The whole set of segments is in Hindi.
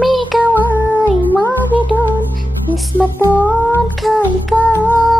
Mikawai mabidun Ismatun kalika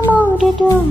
modadun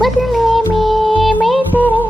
बदले में मैं तेरे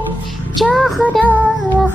जा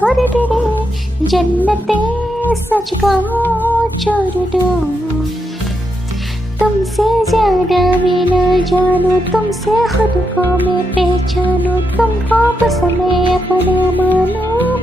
हर तेरे, जन्नते सच का दो। तुमसे ज़्यादा मैं न जानू, तुमसे खुद को मैं पहचानू, तुमको बस मैं अपना मानो।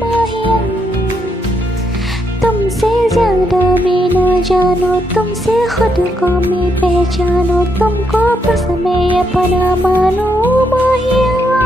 जानू तुमसे खुद को मैं पहचानू। तुमको बस मैं अपना मानो। माहिया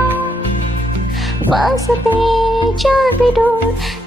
वास्ते जाबिदून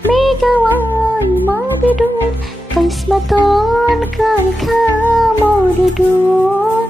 मेगावाई माबिदून किस्मतोन kalka mau duduk तेरे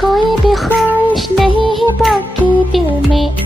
कोई भी ख्वाहिश नहीं है बाकी दिल में।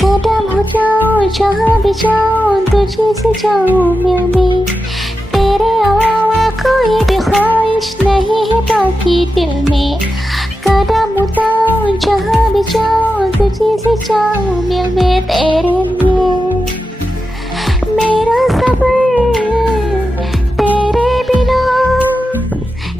कदम हो जाओ, जहाँ भी जाओ, तुझे से जाऊँ मिल में। तेरे अलावा कोई भी ख्वाहिश नहीं है बाकी दिल में। कदम उठाओ, जहाँ भी जाओ, तुझे से जाऊँ मिल में तेरे लिए। मेरा सबर तेरे बिना,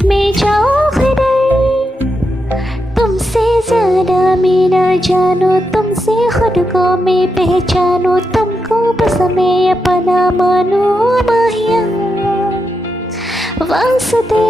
मैं जाऊँ जानू तुमसे खुद को, मैं पहचानू तुमको, बस मैं अपना मानू माहिया। वास्ते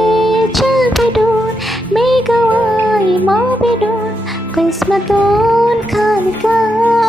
जाबिदून मैं गवाई माबिदून किस्मतून खालिका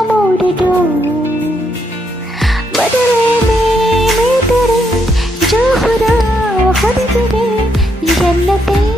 मोड़दून बदले में मैं तेरे, जो खुदा खुद तेरे जन्नते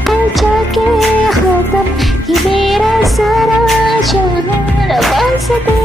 तुझे पहुँचा के खत्म ये मेरा सारा जहान वास्ते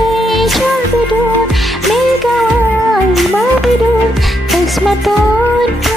जाबिदून मैं गवाई माबिदून किस्मतों का मोड़ दूँ